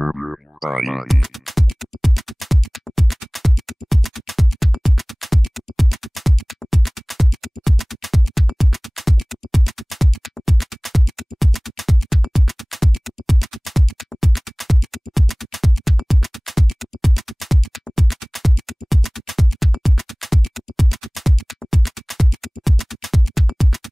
your body.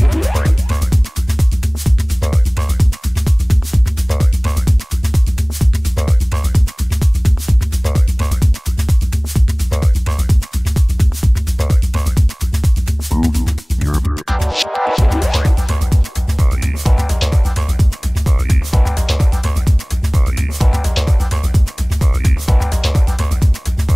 Body.